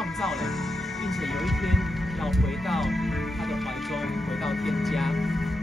创造了，并且有一天要回到他的怀中，回到天家。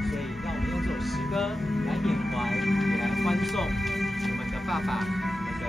所以，让我们用这首诗歌来缅怀，也来欢送我们的爸爸，我们的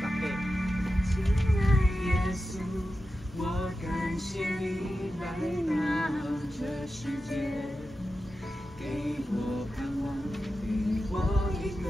长辈。亲爱耶稣，我感谢你来到这世界，给我盼望，给我一个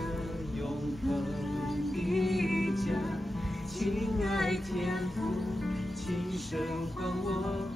当我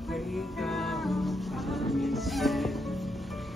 回到他面前，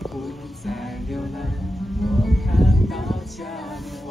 不再流浪，我看到家的光。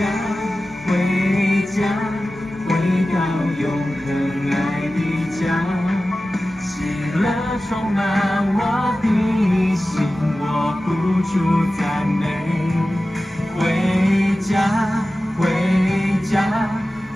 家，回家，回到永恒爱的家，喜乐充满我的心，我不住赞美。回家，回家，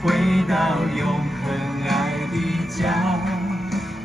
回到永恒爱的家，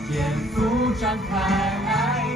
天父张开爱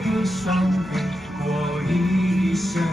的双臂，我一生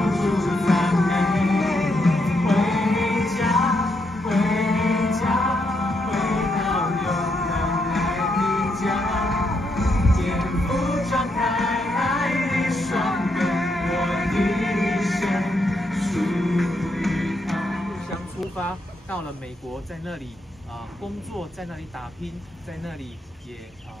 发，到了美国，在那里啊、工作，在那里打拼，在那里也啊、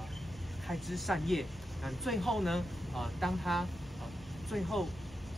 开枝散叶。但最后呢，啊、当他啊、最后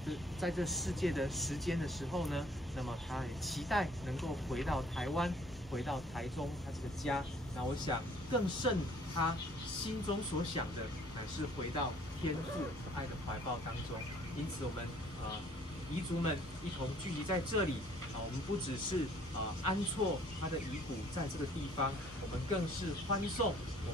的在这世界的时间的时候呢，那么他也期待能够回到台湾，回到台中他这个家。那我想更胜他心中所想的，乃是回到天父爱的怀抱当中。因此，我们啊。彝族们一同聚集在这里啊，我们不只是啊安错他的遗骨在这个地方，我们更是欢送我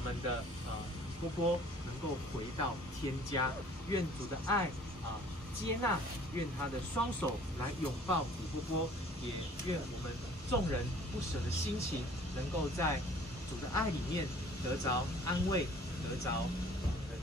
们的啊波波能够回到天家。愿主的爱啊接纳，愿他的双手来拥抱主波波，也愿我们众人不舍的心情，能够在主的爱里面得着安慰，得着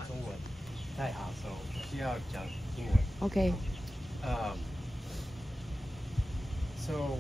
中文太好，所以我需要讲英文。OK，Um, so,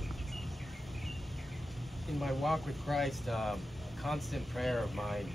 in my walk with Christ, um, a constant prayer of mine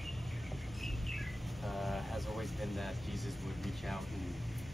uh, has always been that Jesus would reach out and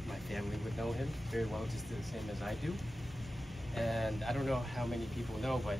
my family would know him. Very well, just the same as I do. And I don't know how many people know, but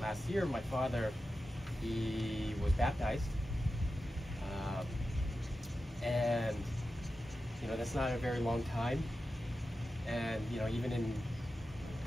last year my father he was baptized, um, and you know that's not a very long time. And you know even in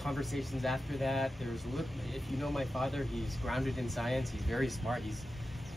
conversations after that. There's a little if you know my father he's grounded in science. He's very smart. He's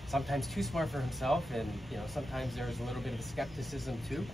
sometimes too smart for himself and you know sometimes there's a little bit of skepticism too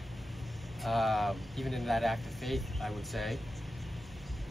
um, even in that act of faith i would say.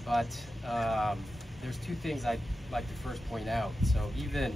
But um, there's two things i'd like to first point out. So even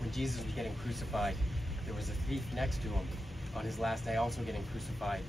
when jesus was getting crucified there was a thief next to him on his last day also getting crucified.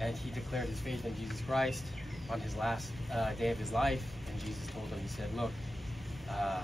And he declared his faith in Jesus Christ. On his last uh, day of his life, and Jesus told him, He said, Look, uh,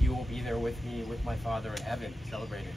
you will be there with me, with my Father in heaven, celebrated,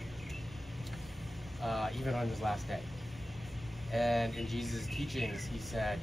uh, even on his last day. And in Jesus' teachings, he said,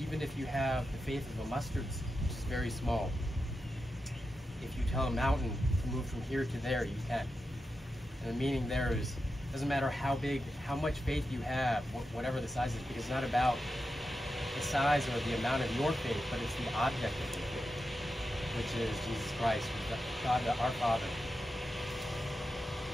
even if you have the faith of a mustard, seed, which is very small, if you tell a mountain to move from here to there, you can. And the meaning there is, doesn't matter how big, how much faith you have, whatever the size is, because it's not about the size or the amount of your faith, but it's the object of your faith, which is Jesus Christ, God, our Father.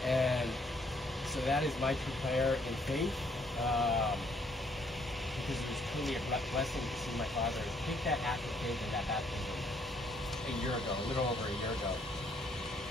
And so that is my true prayer in faith, um, because it was truly a blessing to see my father take that act of faith and that baptism a year ago, a little over a year ago.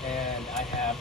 And I have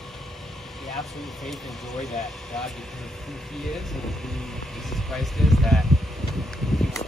the absolute faith and joy that God, because of who He is and who Jesus Christ is, that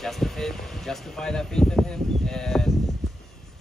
justify, justify that faith in Him, and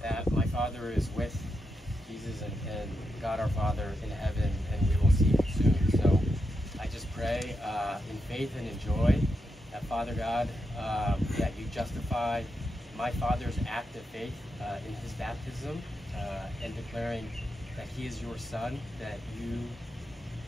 that my Father is with Jesus and, and God our Father in heaven, and we will see Him soon. So I just pray uh, in faith and in joy that Father God, um, that you justify my Father's act of faith uh, in His baptism uh, and declaring that He is your Son, that you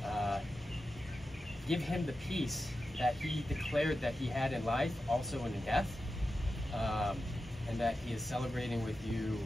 uh, give Him the peace that He declared that He had in life, also in death, um, and that He is celebrating with you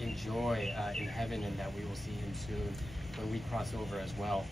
in joy uh, in heaven, and that we will see Him soon when we cross over as well.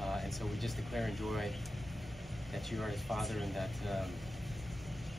Uh, and so we just declare in joy that you are His Father, and that um,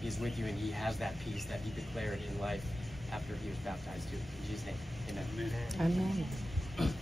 He is with you, and He has that peace that He declared in life after He was baptized too. In Jesus' name, Amen. Amen.